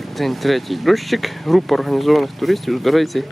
День третій дощик. Група організованих туристів збирається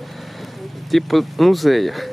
йти по музеях.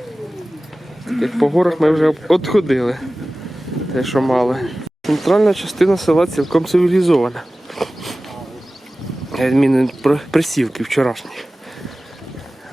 Як по горах ми вже відходили. Те, що мали. Центральна частина села цілком цивілізована. Відміни присівки вчорашні.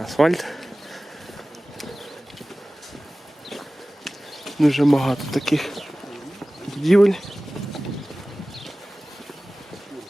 Асфальт. Дуже багато таких будівель.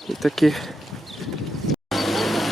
І таких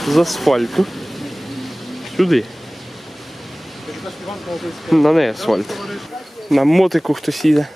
з асфальту. Сюди. На не асфальт. На мотику хтось їде.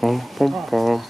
Пом-пом-пом.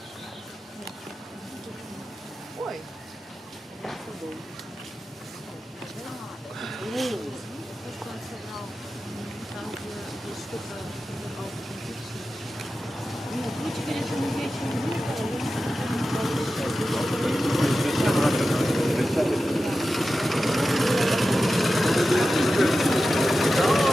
Ну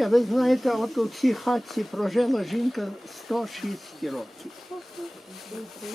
таке, ви знаєте, от у цій хатці прожила жінка 106 років.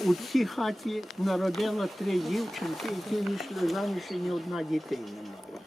У цій хаті народила три дівчинки, які вийшли заміж і ні одна дітей не мала.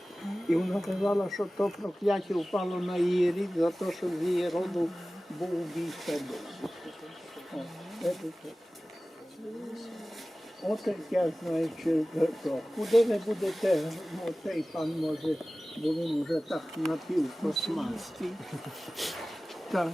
І вона казала, що то прокляття впало на її рік за те, що з її роду був це таке. От я знаю, чи то. Куди ви будете, ну, цей пан може, бо він вже так напівкосманський. Так.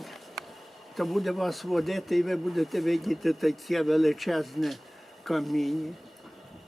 То буде вас водити і ви будете видіти таке величезне каміння,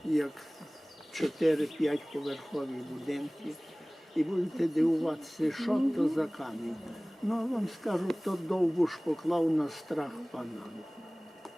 як 4-5 поверхові будинки. І будете дивуватися, що то за камінь. Ну, а вам скажу, то довго ж поклав на страх панам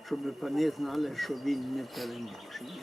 щоб пани знали, що він не переможний.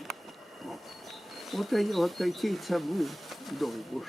От, от це був довбуш.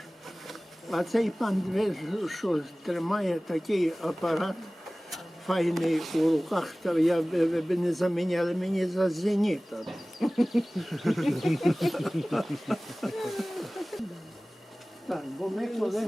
А цей пан ви що тримає такий апарат файний у руках, то я би, ви б не заміняли мені за зеніта. так, бо ми колись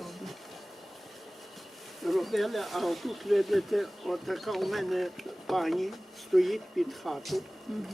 робили, а отут видите, отака у мене пані стоїть під хату.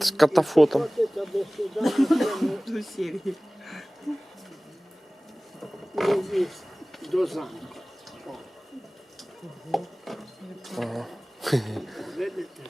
З катафотом. До серії. До замку. Видите?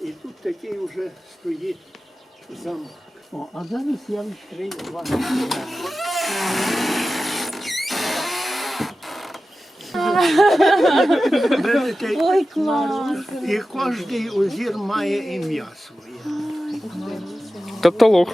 І тут такий вже стоїть замок. О, а зараз я відкрию вам. Видите, Ой, клас! і кожний озір має ім'я своє. Каталог.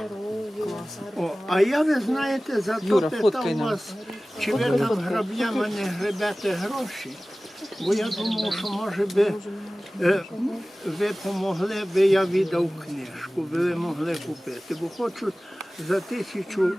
О, а я, ви знаєте, за то питав вас, чи ви там граблями не гребете гроші, бо я думав, що може би е, ви помогли, би я віддав книжку, би ви могли купити, бо хочу за тисячу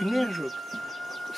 книжок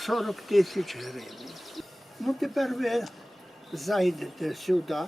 40 тисяч гривень. Ну тепер ви зайдете сюди,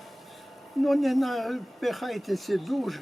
ну не напихайтеся дуже.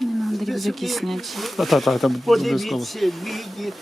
Андрій Ви рюкзаки собі снять. Та, та, та, там обов'язково. Подивіться, відіть,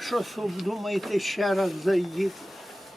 щось обдумайте, ще раз зайдіть.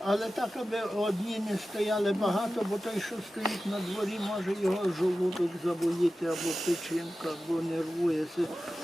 Але так, аби одні не стояли багато, бо той, що стоїть на дворі, може його жолудок заболіти, або печінка, або нервується,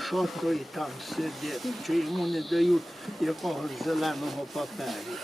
що той там сидить, чи йому не дають якогось зеленого паперу.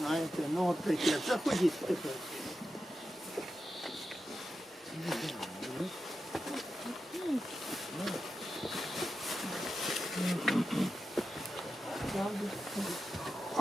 Знаєте, ну от таке. Заходіть тепер.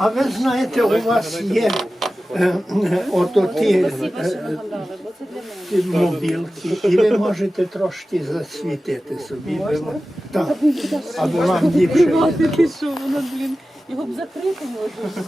А ви знаєте, у вас є е, е, ото ті, е, ті мобілки, і ви можете трошки засвітити собі. Ви Так, аби вам ліпше. Таке що воно, блін, його б закрити можна.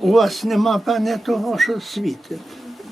У вас нема пане того, що світить.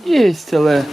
Є, але.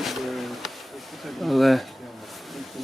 Але.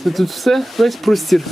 Це тут все? Весь простір.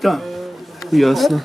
Так. Ясно.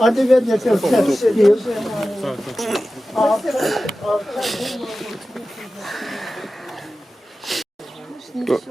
А дивіться, все стіл.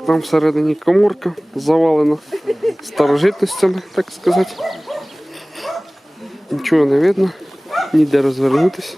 Там всередині коморка завалена старожитностями, так сказати. Нічого не видно, ніде розвернутися.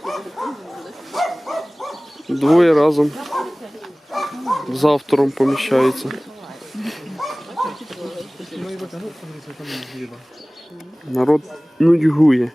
Двоє разом з автором поміщаються. Народ нудьгує.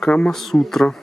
Камасутра.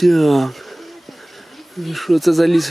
Так. І що це за ліс?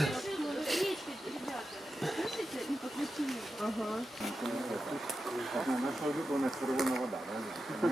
А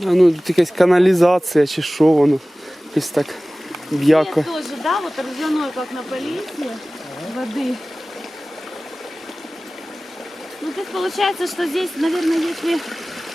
ну тут якась каналізація чи що воно. Якось так б'яко. Тоже, да, вот ржаной, как на полисе, воды. Есть получается, что здесь, наверное, если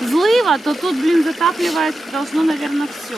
злыва, то тут, блин, затапливает должно, наверное, все.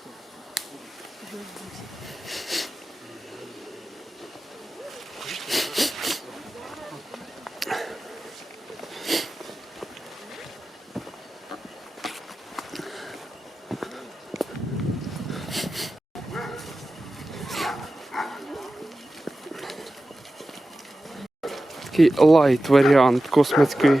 Такий лайт варіант космицької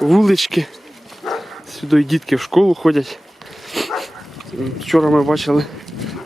вулички. Сюди й дітки в школу ходять. Вчора ми бачили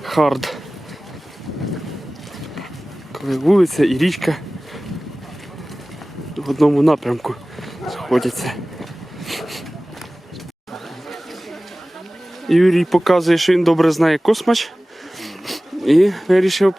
хард. Коли вулиця і річка в одному напрямку сходяться. Юрій показує, що він добре знає космач і вирішив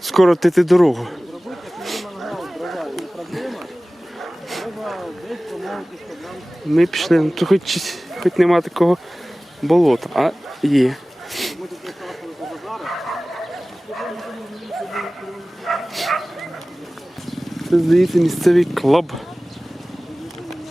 скоротити дорогу. Ми пішли, ну то хоч, хоч нема такого болота, а є. Це здається місцевий клуб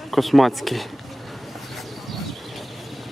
космацький.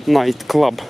Найт клаб.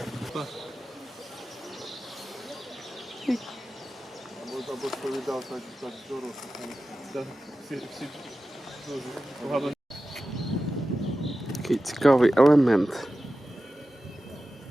Такий цікавий елемент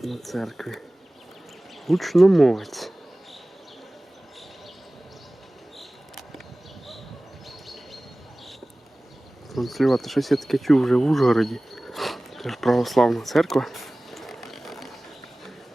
на церкві. Гучномовець. Транслювати щось я таке чув вже в Ужгороді. Це ж православна церква.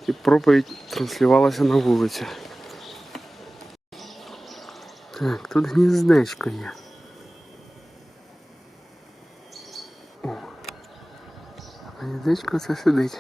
І проповідь транслювалася на вулицю. Так, тут гніздечко є. Гніздечко це сидить.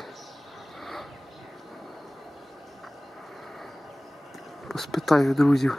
Поспитаю друзів,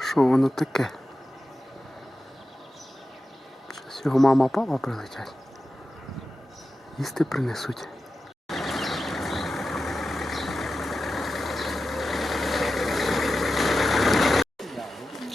що воно таке. Щось його мама, папа прилетять. Їсти принесуть.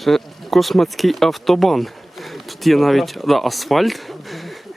Це космацький автобан. Тут є навіть да, асфальт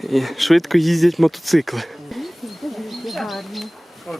і швидко їздять мотоцикли.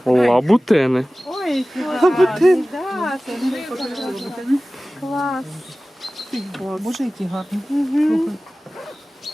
Лабутени. Ой, лабутин. Да, це Клас. Боже, які гарні.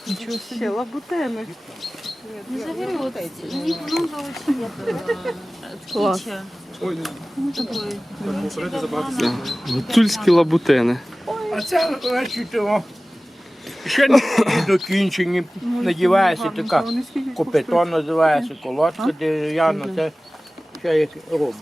Нічого собі. лабутени. Ну, них много очень Класс. Ну, такой. Гуцульські лабутени. А це, бачите, о, ще не докінчені. Надівається така копито називається, колодка дерев'яна, як роблять.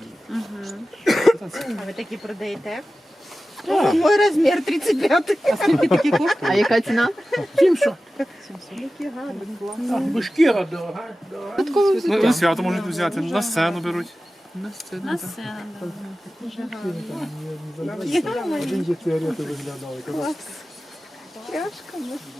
А ви такі продаєте? Мой розмір 35. А скільки такі коштують? А яка ціна? Тим, що Які гарні. бо шкіра дорога. дорога. Ну, на свято можуть взяти, на сцену беруть. На сцену, да. Дуже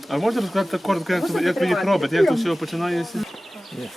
А можна розказати коротко, як, ви їх робите, як це все починається?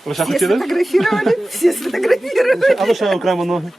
Ви ще Все хотіли? сфотографували, всі сфотографували. А ви ще окремо ноги.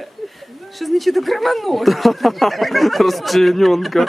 Що значить окрема ноги? Розчиненка.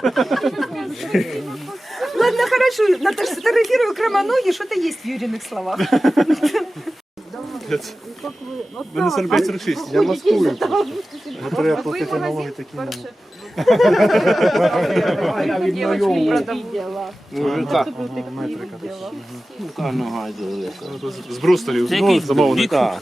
Ладно, хорошо, Наташ, сфотографируй окремо ноги, что-то есть в Юриных словах. Ви на 45-46. Я маскую. Треба платити налоги такі. З брустерів. Ну, замовник. О,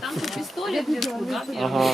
Там же пистолет вверху, да, Ага.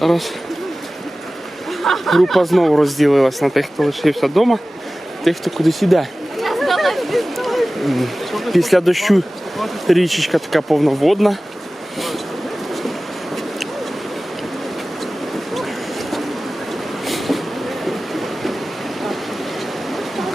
Раз. Група знову розділилась на тих, хто лишився вдома, тих, хто кудись іде. М, Після дощу річечка така повноводна.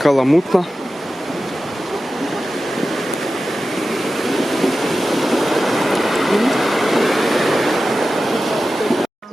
Каламутна.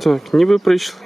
Так, ніби прийшли.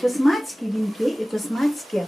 Космацькі вінки і космацьке е,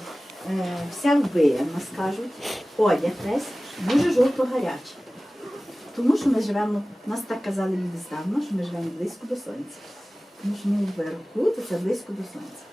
вся вбия, нас кажуть, одяг весь дуже жовто-гарячий. Тому що ми живемо, нас так казали люди здавна, що ми живемо близько до сонця. Тому що ми в Берку, то це близько до сонця.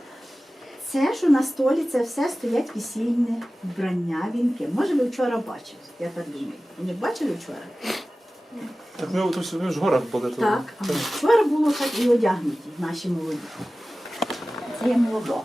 Це, що на столі, це все стоять весільне вбрання, вінки. Може, ви вчора бачили, я так думаю. Ви не бачили вчора? Так ми тут ми ж в горах були. то- Так, а вчора було так і одягнуті наші молоді. Це є молодого.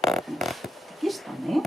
Такі штани.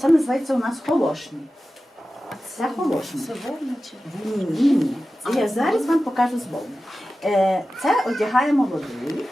Це називається у нас холошні. Це холошні. Це Ні, ні, ні. Це я зараз вам покажу з вовни. Е, Це одягає молодий.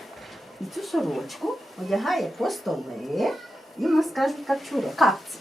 І цю сорочку одягає по столи. І в нас кажуть капчури, капці.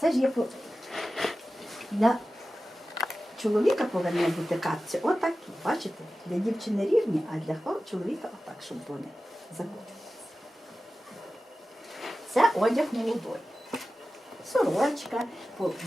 Це ж є по... для чоловіка повинні бути капці отакі, бачите? Для дівчини рівні, а для хлоп- чоловіка отак, щоб вони закручувалися. Це одяг молодой. Сорочка.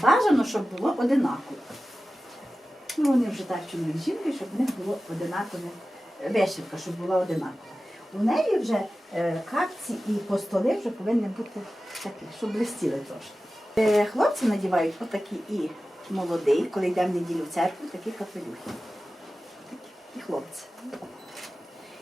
Бажано, щоб було одинаково. Ну, вони вже так чоловік з жінкою, щоб в них було одинакове, вишивка, щоб була одинакова. У неї вже е, капці і постоли вже повинні бути такі, щоб блистіли трошки. Е, Хлопці надівають отакі і молодий, коли йдемо в неділю в церкву, такі капелюхи. І хлопці.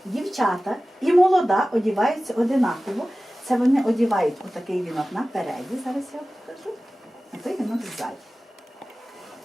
Дівчата і молода одіваються одинаково. Це вони одівають отакий вінок напереді, зараз я вам покажу, а той вінок ззаді.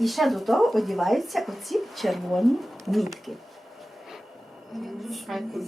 І ще до того одіваються оці червоні нітки.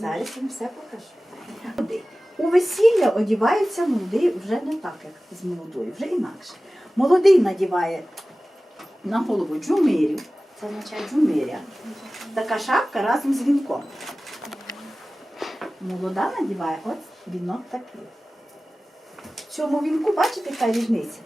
Зараз вам все покажу. У весілля одіваються молодий вже не так, як з молодою, вже інакше. Молодий надіває на голову джумирю, це означає джумиря. Така шапка разом з вінком. Молода надіває от вінок такий. В цьому вінку, бачите, яка різниця?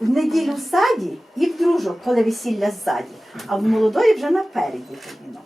В неділю в саді і в дружок, коли весілля ззаді, а в молодої вже напереді вінок.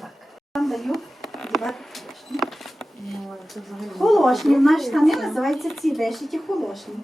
Так. Вам даю одягати холошні. Холошні. В нас штани називаються ці вишиті холошні.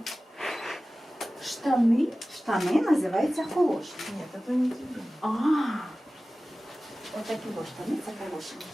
Штани, штани називаються холошні. Ні, це не А, отакі штани, це холошні.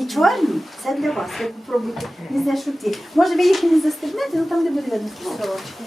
І чорні, це для вас. Ви попробуйте. Не знаю, що ті. Може, ви їх і не застебнете, але там не буде видно сорочки.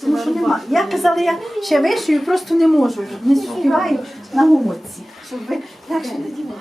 Тому що нема. Я казала, я ще вишию, просто не можу. Не співаю на гумоці, щоб ви легше надівати.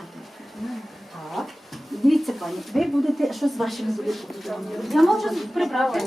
Так. Дивіться, пані, ви будете, що з вашими будете? Я можу прибрати.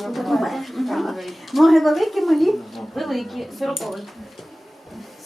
Ноги великі, малі, Великі, сирокові.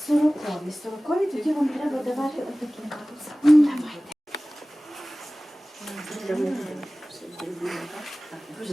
сорокові. Сорокові, тоді вам треба давати отакі.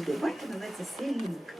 Дивайте, називається селінка.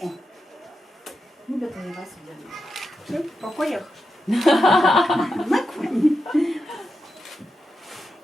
О, то я вас вдягну. В покоях? На коні.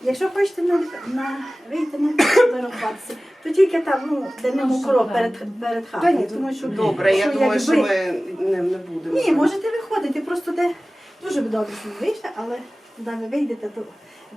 Якщо хочете на, на вийти на фотографуватися, то тільки там, ну, де не мокро перед, перед Та хатою. ні, тому що добре, я що думаю, що якби- ми не, не будемо. Ні, можете виходити, просто де дуже добре, ви вийшли, але куди ви вийдете, то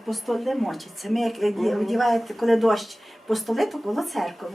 по столі мочаться. Ми як оді- одіваєте, коли дощ по столі, то коло церкви.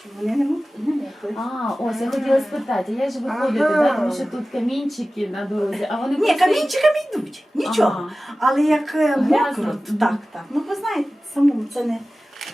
Щоб вони не мокли. А, ось я хотіла спитати, як же виходите, Ага. да? тому що тут камінчики на дорозі, а вони Ні, просто- камінчиками йдуть, нічого. Ага. Але як е, Грязно. мокро, то так, так. Ну ви знаєте, самому це не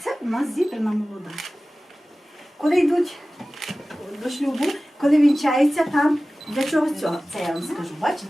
це у нас зібрана молода. Коли йдуть до шлюбу, коли вінчаються там, для чого цього? Це я вам скажу, бачите?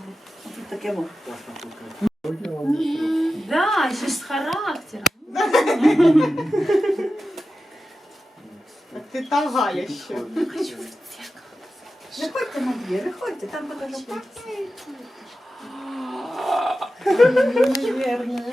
Тут таке во. Да, ще ж з характером. Ти та Галя ще. Виходьте на двір, виходьте, там покажу.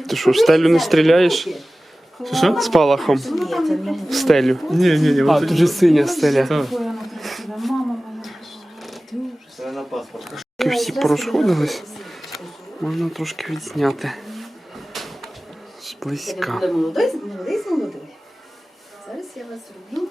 Ти що, в стелю не стріляєш? Що? З палахом. Ні, це не В стелю. Ні, ні, ні. А, тут же синя стеля. Ой, воно красиве, мама моя. Тільки всі порозходились. Можна трошки відзняти. Зблизька. Молодий. Зараз я вас зроблю.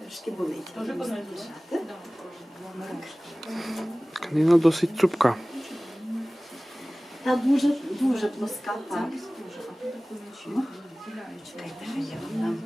Трошки болить. Спішати. Тканина досить цупка. Та дуже, дуже плоска, так. Дуже, а тут таку нічого. Чекайте, я вам дам.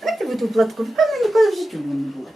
Давайте ви ту платку, певно, ніколи в житті не було.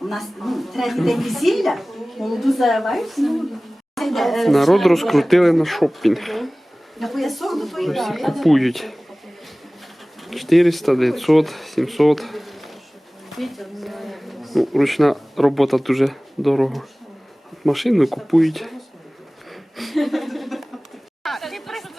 У нас ну, третій день весілля, молоду заявають. Народ розкрутили на шопінг. На поясок до твоєї Всі купують. 400, 900, 700. Ну, ручна робота дуже дорого. Машину купують.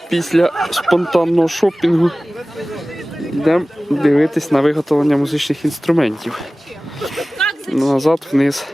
Після спонтанного шопінгу йдемо дивитись на виготовлення музичних інструментів. Назад вниз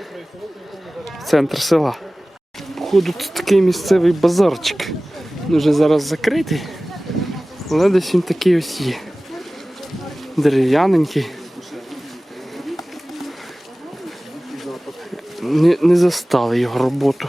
в центр села. Походу тут такий місцевий базарчик. Вже зараз закритий. Але десь він такий ось є. Дерев'яненький. Не, не застали його роботу.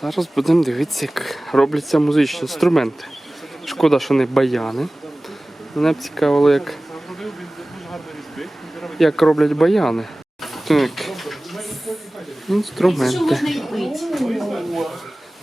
Зараз будемо дивитися, як робляться музичні інструменти. Шкода, що не баяни. Мене б цікавило, як, як роблять баяни. Так. Інструменти.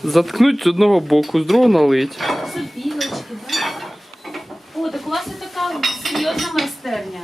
Заткнуть з одного боку, з другого налить. Сопілочки, да? О, так у вас є така серйозна майстерня.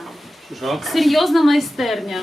Що? Серйозна майстерня.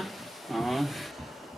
Ага.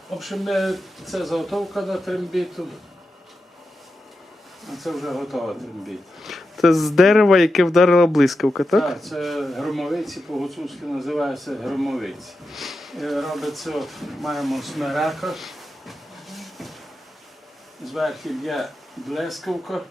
В общем, е, це заготовка до трембіту. А це вже готова трембіт. Це з дерева, яке вдарила блискавка, так? Так, це громовиці, по-гуцульськи називаються громовиці. Робиться, от, маємо смерека. Зверху є блискавка.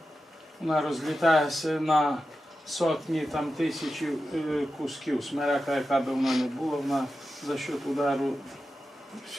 Вона розлітається на сотні, там тисячі е, кусків. Смерека, яка би вона не була, вона за счет удару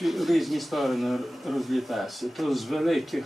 в різні сторони розлітається. То з великих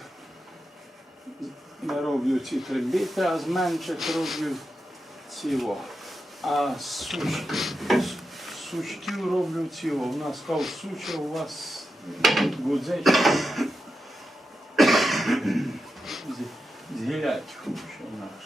я роблю ці трембіти, а з менших роблю ціло. А з суч... сучків роблю ціло. У нас кав суча, у вас гудзечки. З- З гілячку, що наш.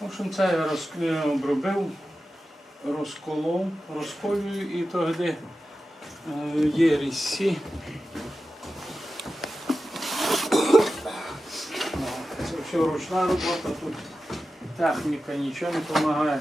В общем, це я розк- обробив, розколов, розколюю і тоді е, є різці. Це все ручна робота, тут техніка нічого не допомагає.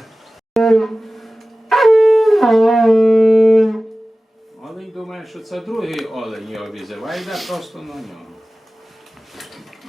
Олень думає, що це другий олень його візив, а йде просто на нього.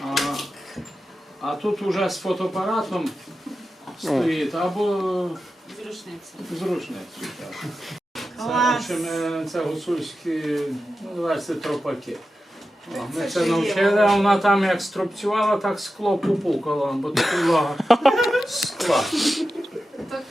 А, а тут уже з фотоапаратом стоїть або З рушницею. так. Це, в е, це гуцульські, ну, називається тропаки. О, Ми це навчили, а вона там як стропцювала, так скло попукало, бо тут увага скла. Це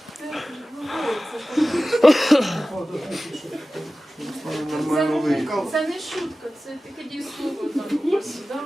не шутка, це таке дійслово. Ось, да.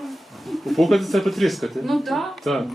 Попукати це потріскати. Ну так. Так.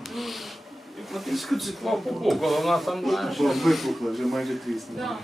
тиску цикла попукала, вона там знаєш. Випухла, вже майже тріснула.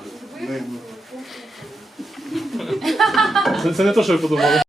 Це, це не те, що ви подумали.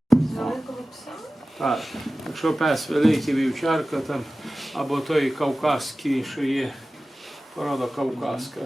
Так, якщо пес великий вівчарка там, або той кавказький, що є порода кавказька.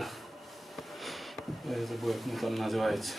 Я забув, як він там називається.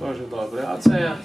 Теж добре. А це я,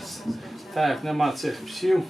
так нема цих псів,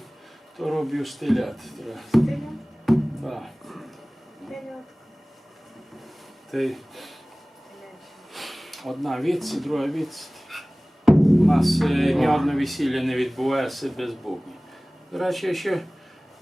то роблю стилят. Так. Ти одна відсі, друга відсі. У нас е, ні одне весілля не відбувається без бубнів. До речі, ще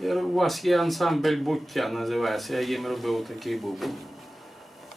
у вас є ансамбль буття, називається, я їм робив такий бубон.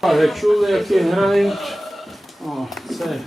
А чули, як грають? О. Це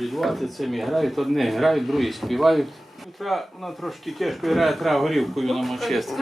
колідувати, цим грають. Одні грають, другі співають. Ну, Треба, вона трошки тяжко грає, треба горілкою намочити.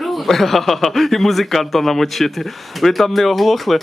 І музиканта намочити. Ви там не оглохли?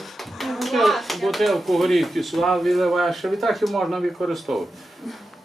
Бутилку горівки сюди виливаєш, і так і можна використовувати.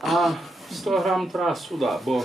А 100 грам треба сюди, бо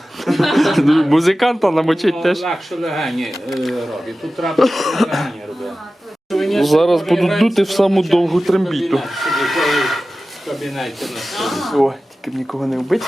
Музиканта намочить ну, теж. легше легені е, робить. Тут треба легені робити. Зараз будуть дути в саму довгу трембіту. В кабінеті на столі. О, тільки б нікого не вбити.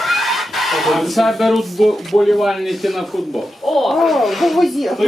А це беруть бо- болівальники на футбол.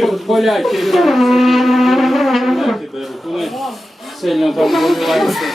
Тут поляки беруть. Поляки беруть. Вони сильно там болівальники.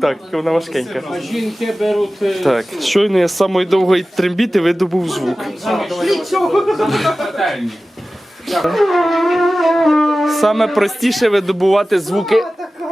Так, вона важкенька. А жінки беруть е, Так, щойно я з самої довгої трембіти видобув звук. пательні. Саме простіше видобувати звуки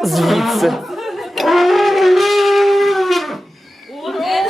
звідси.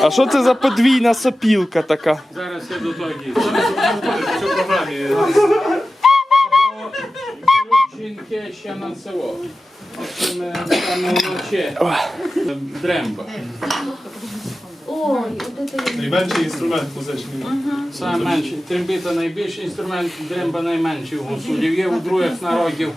А що це за подвійна сопілка така? Зараз я до того. Що в програмі? Жінки ще на село. Ми саме вночі. Дремба. Ой, Найменший інструмент музичний. Саме менший. Трембіта найбільший інструмент, дремба найменший у гусулів. Є у других народів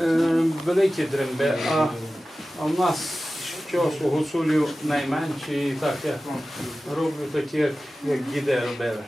е, великі дремби, а, а в нас щось у гусулів найменші. І так я роблю такі, як, як діди робили.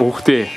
Ух ти.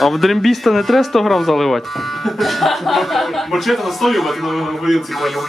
А в дрембіста не треба 100 грам заливати? Мочити настоювати на горілці поняв.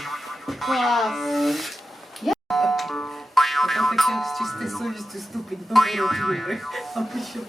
Там таке з чистою совістю ступить до віри. А почему?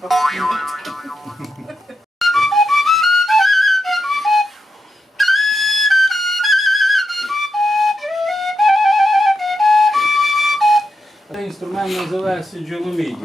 Цей інструмент називається джоломіді.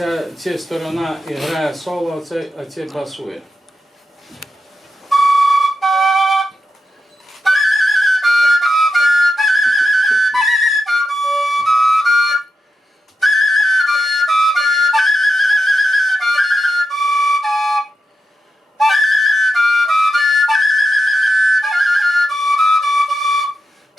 Це, ця сторона грає соло, а це басує.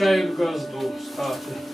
cheio do gás do sabe?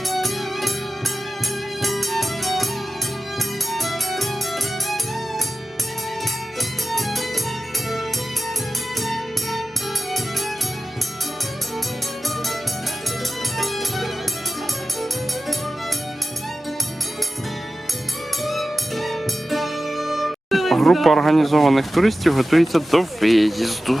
Організованих туристів готується до виїзду.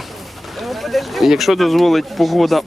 Якщо дозволить погода,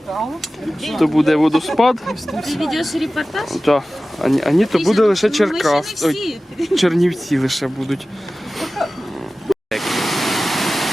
то буде водоспад. Ти ведеш репортаж? Так. а ні, а ні, то буде лише Черкас. Ой. Чернівці лише будуть.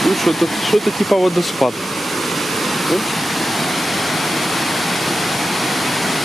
Ну що то, що то типа водоспад. Оп.